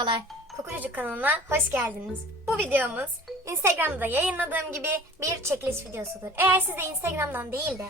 Merhabalar, Kokucuk kanalına hoş geldiniz. Bu videomuz Instagram'da yayınladığım gibi bir çekiliş videosudur. Eğer siz de Instagram'dan değil de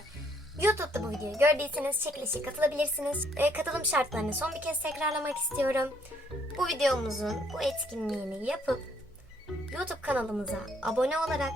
YouTube'da bu videoyu gördüyseniz çekilişe katılabilirsiniz. E, katılım şartlarını son bir kez tekrarlamak istiyorum. Bu videomuzun bu etkinliğini yapıp YouTube kanalımıza abone olarak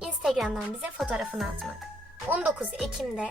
Instagram'dan bize fotoğrafını atmak. 19 Ekim'de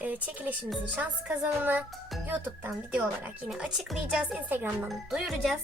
e, çekilişimizin şanslı kazananı YouTube'dan video olarak yine açıklayacağız. Instagram'dan duyuracağız.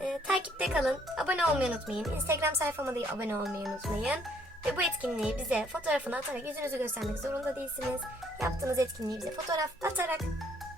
E, takipte kalın. Abone olmayı unutmayın. Instagram sayfama da abone olmayı unutmayın. Ve bu etkinliği bize fotoğrafını atarak yüzünüzü göstermek zorunda değilsiniz. Yaptığınız etkinliği bize fotoğraf atarak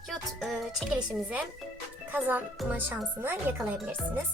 YouTube e, çekilişimize kazanma şansını yakalayabilirsiniz.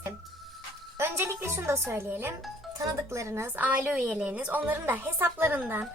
Öncelikle şunu da söyleyelim. Tanıdıklarınız, aile üyeleriniz onların da hesaplarından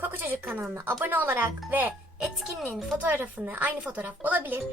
Koku Çocuk kanalına abone olarak ve etkinliğin fotoğrafını, aynı fotoğraf olabilir,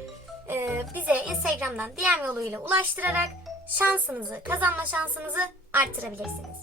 e, bize Instagram'dan DM yoluyla ulaştırarak şansınızı, kazanma şansınızı arttırabilirsiniz.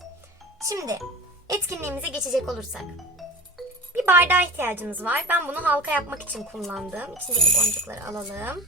Şimdi etkinliğimize geçecek olursak. Bir bardağa ihtiyacımız var. Ben bunu halka yapmak için kullandım. İçindeki boncukları alalım.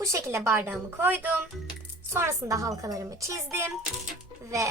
Bu şekilde bardağımı koydum. Sonrasında halkalarımı çizdim. Ve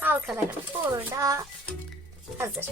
halkalarım burada hazır.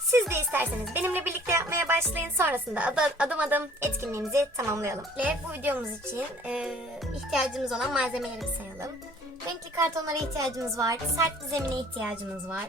Siz de isterseniz benimle birlikte yapmaya başlayın. Sonrasında ad- adım adım etkinliğimizi tamamlayalım. Ve bu videomuz için e, ihtiyacımız olan malzemeleri sayalım. Renkli kartonlara ihtiyacımız var. Sert bir zemine ihtiyacımız var.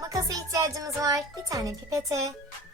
Makasa ihtiyacımız var. Bir tane pipete,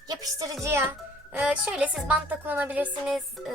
yapıştırıcıya. e, şöyle siz bantta kullanabilirsiniz. E,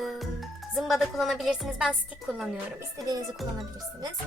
zımbada kullanabilirsiniz. Ben stick kullanıyorum. İstediğinizi kullanabilirsiniz.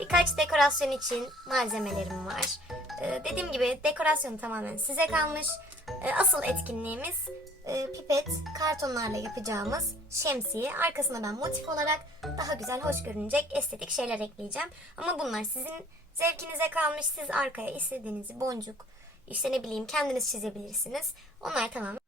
Birkaç dekorasyon için malzemelerim var. Ee, dediğim gibi dekorasyon tamamen size kalmış. Ee, asıl etkinliğimiz e, pipet, kartonlarla yapacağımız şemsiye. Arkasına ben motif olarak daha güzel, hoş görünecek estetik şeyler ekleyeceğim. Ama bunlar sizin zevkinize kalmış. Siz arkaya istediğiniz boncuk, işte ne bileyim kendiniz çizebilirsiniz. Onlar tamamen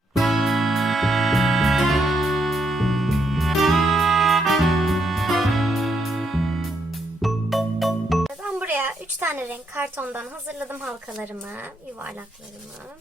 buraya 3 tane renk kartondan hazırladım halkalarımı, yuvarlaklarımı.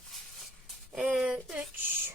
3,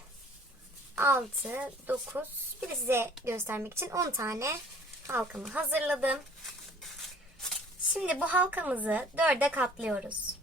6, 9, bir de size göstermek için 10 tane halkamı hazırladım. Şimdi bu halkamızı dörde katlıyoruz.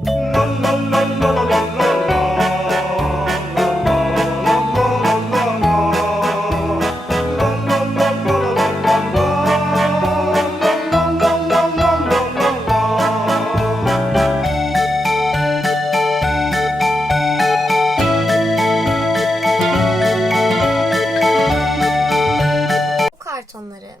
Kartonları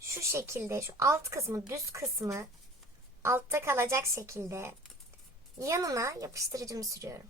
şu şekilde şu alt kısmı düz kısmı altta kalacak şekilde yanına yapıştırıcımı sürüyorum.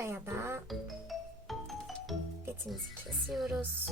Buraya da pipetimizi kesiyoruz.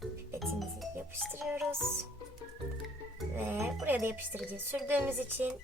Pipetimizi yapıştırıyoruz. Ve buraya da yapıştırıcı sürdüğümüz için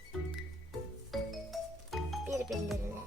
birbirlerine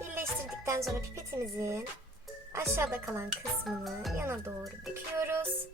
birleştirdikten sonra pipetimizin aşağıda kalan kısmını yana doğru büküyoruz.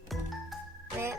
Ve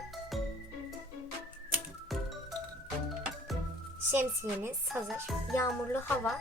şemsiyemiz hazır. Yağmurlu hava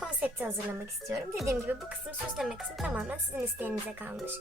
konsepti hazırlamak istiyorum. Dediğim gibi bu kısım süsleme kısmı tamamen sizin isteğinize kalmış.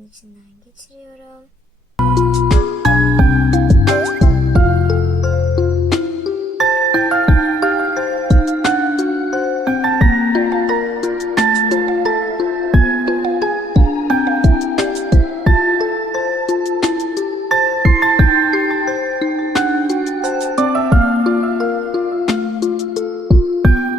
Boncuğumun içinden geçiriyorum.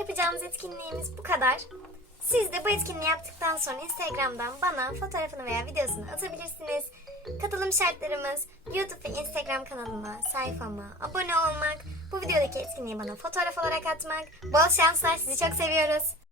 Yapacağımız etkinliğimiz bu kadar. Siz de bu etkinliği yaptıktan sonra Instagram'dan bana fotoğrafını veya videosunu atabilirsiniz. Katılım şartlarımız YouTube ve Instagram kanalıma, sayfama abone olmak, bu videodaki etkinliği bana fotoğraf olarak atmak. Bol şanslar, sizi çok seviyoruz.